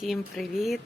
Всім привіт!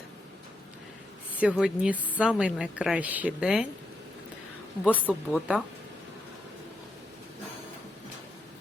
Сьогодні самий найкращий день, бо субота.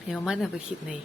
І у мене вихідний.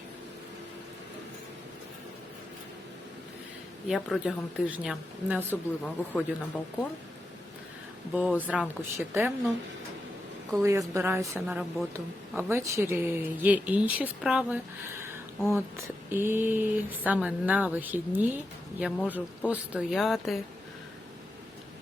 Я протягом тижня не особливо виходжу на балкон, бо зранку ще темно, коли я збираюся на роботу, а ввечері є інші справи. От, і саме на вихідні я можу постояти,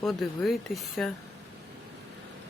подивитися,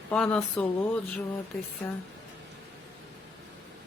понасолоджуватися.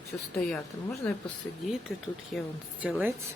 Що стояти? Можна і посидіти, тут є вон стілець.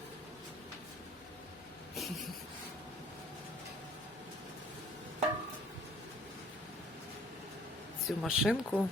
Цю машинку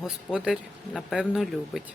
господар, напевно, любить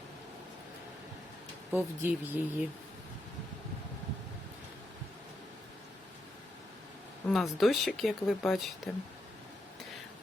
повдів її. У нас дощик, як ви бачите.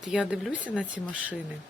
От я дивлюся на ці машини.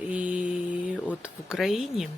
І от в Україні,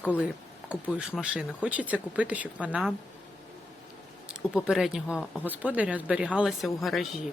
коли купуєш машину, хочеться купити, щоб вона у попереднього господаря зберігалася у гаражі.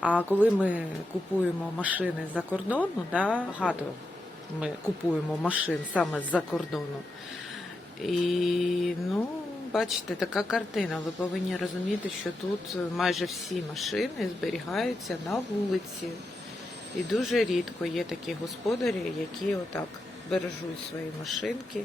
А коли ми купуємо машини за кордону, да, багато ми купуємо машин саме з-за кордону. І, ну, бачите, така картина. Ви повинні розуміти, що тут майже всі машини зберігаються на вулиці. І дуже рідко є такі господарі, які отак бережуть свої машинки,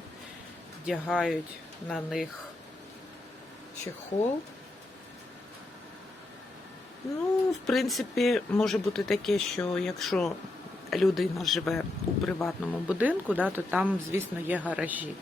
вдягають на них чехол. Ну, в принципі, може бути таке, що якщо людина живе у приватному будинку, да, то там, звісно, є гаражі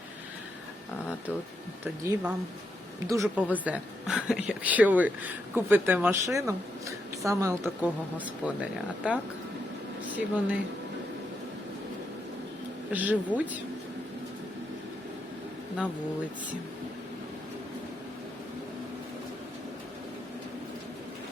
то тоді вам дуже повезе, якщо ви купите машину саме у такого господаря. А так, всі вони живуть на вулиці.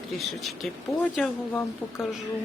Трішечки потягу вам покажу.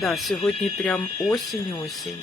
Да, сьогодні прям осінь-осінь.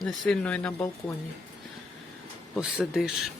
Не сильно і на балконі посидиш.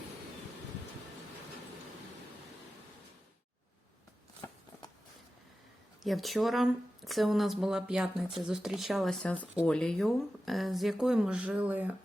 Я вчора, це у нас була п'ятниця, зустрічалася з Олею, е, з якою ми жили е,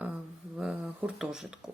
в гуртожитку.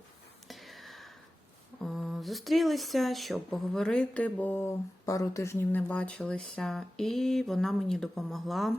Е, Зустрілися, щоб поговорити, бо пару тижнів не бачилися, і вона мені допомогла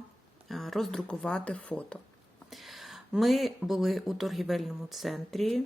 роздрукувати фото. Ми були у торгівельному центрі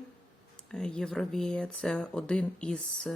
Євровія, це один із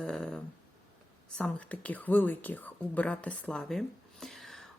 самих таких великих у Братиславі.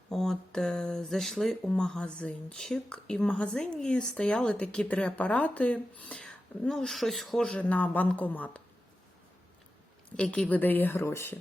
От, Зайшли у магазинчик, і в магазині стояли такі три апарати, ну, щось схоже на банкомат який видає гроші.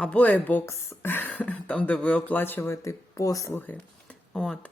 Або e-box, там, де ви оплачуєте послуги. От.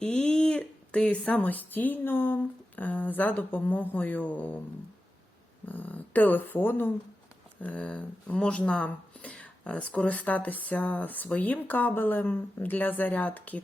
І ти самостійно за допомогою телефону можна скористатися своїм кабелем для зарядки.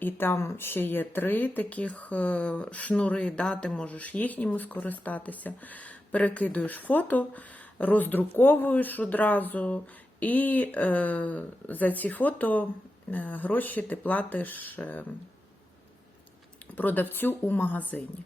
І там ще є три таких шнури, да, ти можеш їхніми скористатися перекидуєш фото, роздруковуєш одразу, і е, за ці фото е, гроші ти платиш е, продавцю у магазині.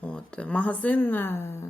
От, Магазин е,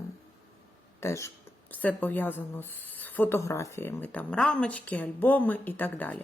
теж все пов'язано з фотографіями, там рамочки, альбоми і так далі.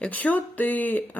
Якщо ти е,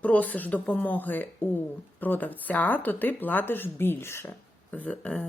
просиш допомоги у продавця, то ти платиш більше. Е,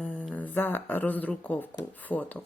за роздруковку фото.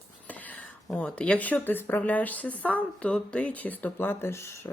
От. Якщо ти справляєшся сам, то ти чисто платиш е,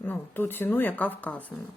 ну, ту ціну, яка вказана.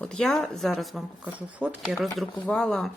От Я зараз вам покажу фотки. Роздрукувала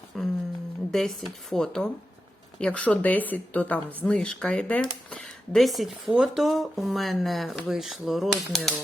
10 фото. Якщо 10, то там знижка йде. 10 фото у мене вийшло розміру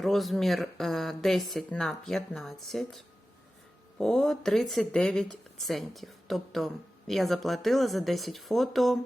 розмір 10 е, на 15 по 39 центів. Тобто я заплатила за 10 фото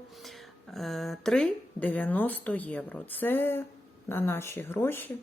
е, 3,90 євро. Це на наші гроші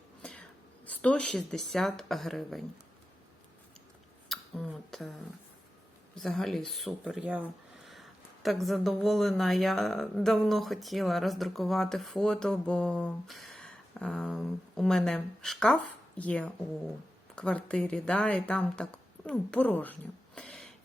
160 гривень. От, е, взагалі супер. Я так задоволена. Я давно хотіла роздрукувати фото, бо е, у мене шкаф є у квартирі, да, і там так ну, порожньо.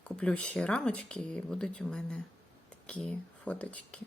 Куплю ще рамочки, і будуть у мене такі фоточки.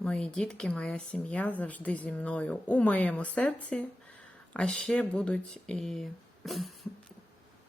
Мої дітки, моя сім'я завжди зі мною у моєму серці, а ще будуть і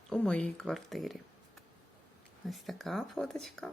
у моїй квартирі. Ось така фоточка.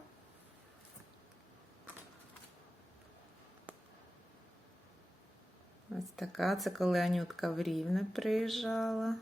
Ось така. Це коли Анютка в Рівне приїжджала.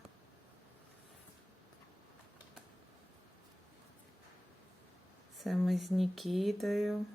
Це ми з Нікітою.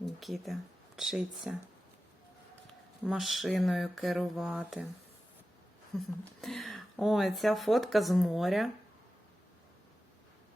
Нікіта вчиться машиною керувати. Ой, ця фотка з моря.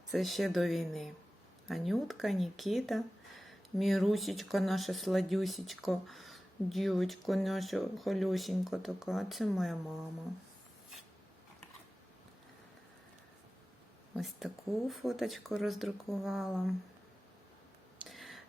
Це ще до війни. Анютка, Нікіта, Мірусечка, наша сладюсечка, дівочка наша холюсенька така. Це моя мама. Ось таку фоточку роздрукувала.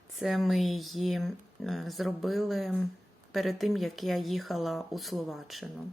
Це ми її е, зробили перед тим, як я їхала у Словаччину.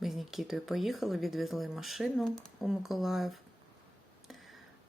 Ми з Нікітою поїхали, відвезли машину у Миколаїв.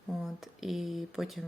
От, і потім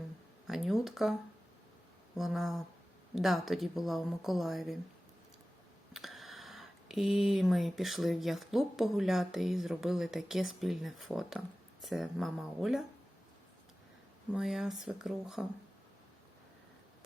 Анютка, вона, да, тоді була у Миколаєві. І ми пішли в яхт-клуб погуляти і зробили таке спільне фото. Це мама Оля, моя свекруха.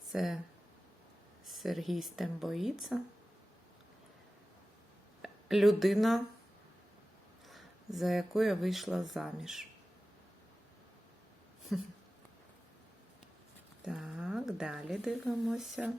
Це Сергій Стембоїца. Людина, за яку я вийшла заміж. Так, далі дивимося.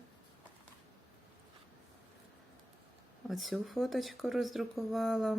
Оцю фоточку роздрукувала.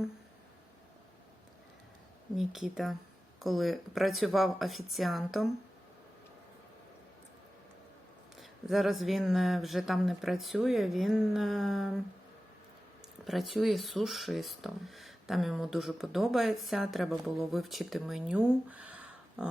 Нікіта, коли працював офіціантом. Зараз він е, вже там не працює, він е, працює сушистом. Там йому дуже подобається, треба було вивчити меню. Е,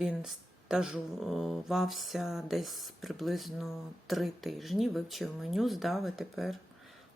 Він стажувався десь приблизно три тижні, вивчив меню, здав і тепер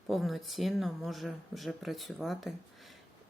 повноцінно може вже працювати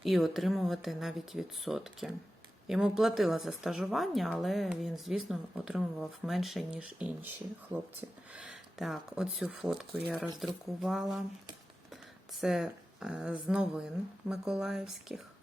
і отримувати навіть відсотки. Йому платила за стажування, але він, звісно, отримував менше, ніж інші хлопці. Так, оцю фотку я роздрукувала. Це е, з новин Миколаївських.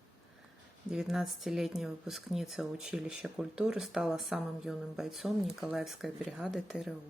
19-летняя выпускница училища культуры стала самым юным бойцом Николаевской бригады ТРО.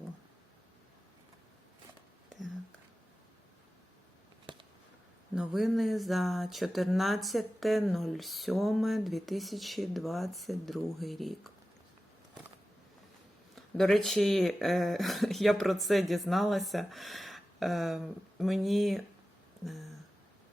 Так. Новини за 14.07.2022 рік. До речі, е, я про це дізналася. Е, Мені е,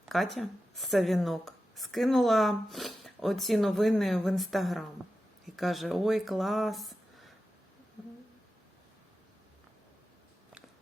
Катя Савінок скинула оці новини в інстаграм і каже: Ой, клас!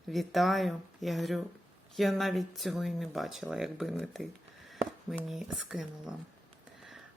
Вітаю! Я говорю, я навіть цього і не бачила, якби не ти мені скинула.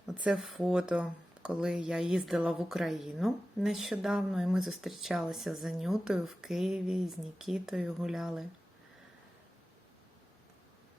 Оце фото, коли я їздила в Україну нещодавно, і ми зустрічалися з Анютою в Києві, з Нікітою гуляли.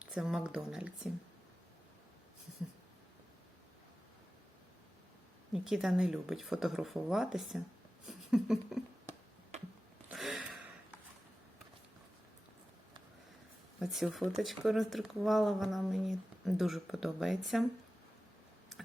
Це в Макдональдсі. Нікіта не любить фотографуватися. Оцю фоточку роздрукувала, вона мені дуже подобається.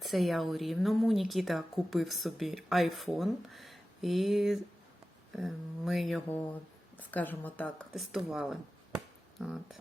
Це я у Рівному. Нікіта купив собі iPhone, і е, ми його, скажімо так, тестували. От.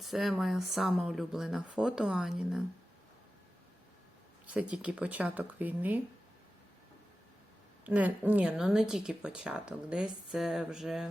Це моя сама улюблена фото Аніна. Це тільки початок війни. Не, Ні, ну не тільки початок, десь це вже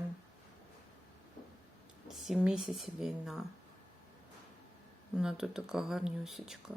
сім місяців війна. Вона тут така гарнюсічка.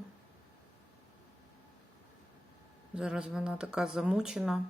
Зараз вона така замучена.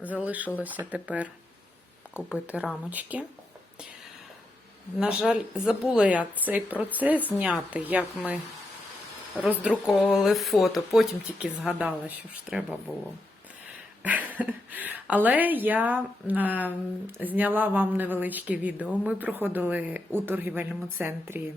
Залишилося тепер купити рамочки. На жаль, забула я цей процес зняти, як ми роздруковували фото. Потім тільки згадала, що ж треба було. Але я е, зняла вам невеличке відео. Ми проходили у торгівельному центрі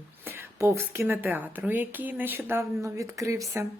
повз кінотеатру, який нещодавно відкрився.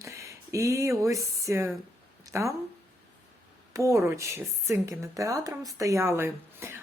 І ось е, там поруч з цим кінотеатром стояли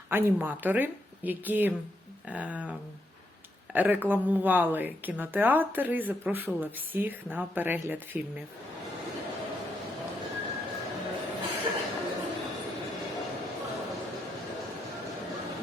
аніматори, які рекламували кінотеатр і запрошували всіх на перегляд фільмів.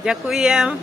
Дякуємо.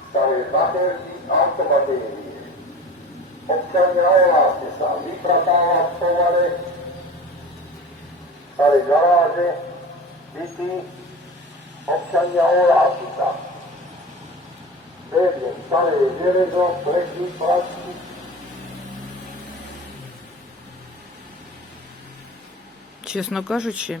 Чесно кажучи,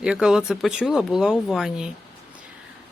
я коли це почула, була у ванні.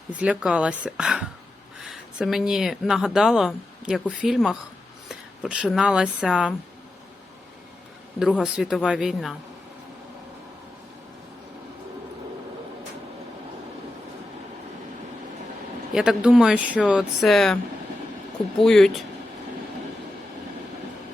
Злякалася. Це мені нагадало, як у фільмах починалася Друга світова війна. Я так думаю, що це купують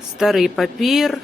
старий папір.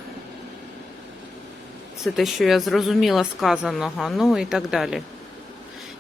Це те, що я зрозуміла сказаного, ну і так далі.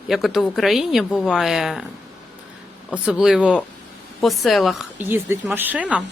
Як ото в Україні буває, особливо по селах їздить машина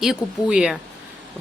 і купує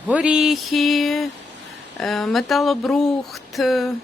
горіхи, е, металобрухт, е,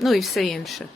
ну і все інше.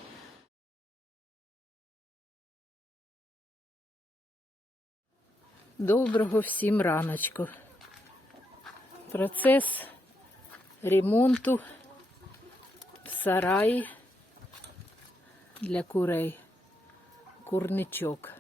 Доброго всім раночку. Процес ремонту в сараї для курей. Курничок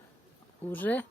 уже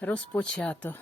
розпочато.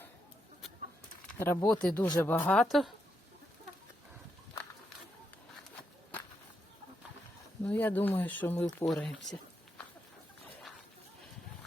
Роботи дуже багато. Ну, я думаю, що ми впораємося.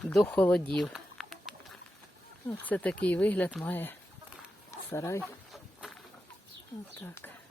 До холодів. Оце такий вигляд має сарай. Отак.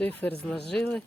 Шифер зложили.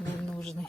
Ненужний.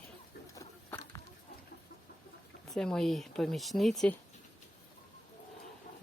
Це мої помічниці.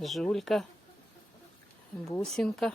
Жулька, бусинка.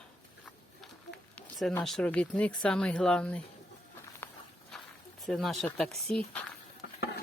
Це наш робітник, самий головний. Це наше таксі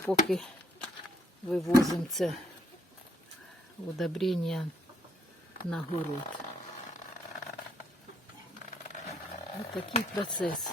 поки вивозимо це удобрення на город. Ось такий процес.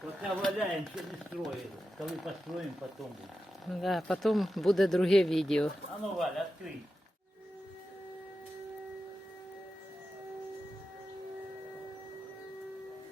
Пока валяем, ще не строили. Коли построим, потом будет. Да, потім буде друге відео. А ну, Валя, открой.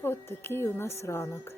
От такий у нас ранок.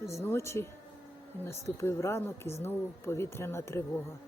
Зночі наступив ранок і знову повітряна тривога.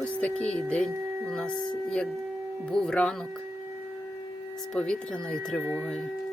Ось такий день у нас, як Був ранок з повітряною тривогою.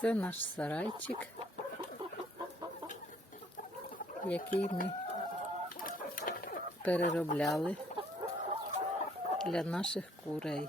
Це наш сарайчик, який ми переробляли для наших курей.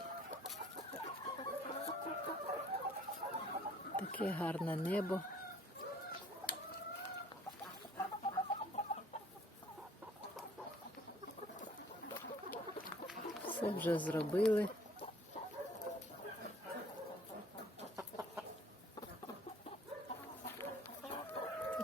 Таке гарне небо. Все вже зробили.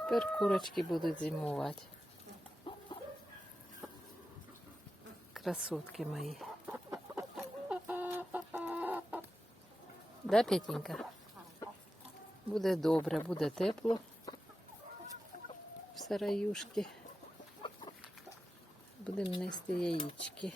Тепер курочки будуть зимувати. Красотки мої. Да, Петенька? Буде добре, буде тепло в сараюшки. Будемо нести яєчки.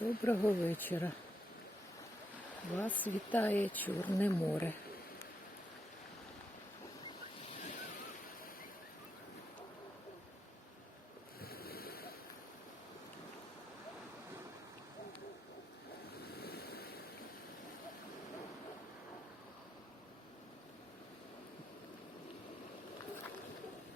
Доброго вечора. Вас вітає Чорне море.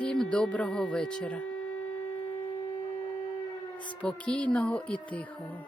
Всім доброго вечора. Спокійного і тихого.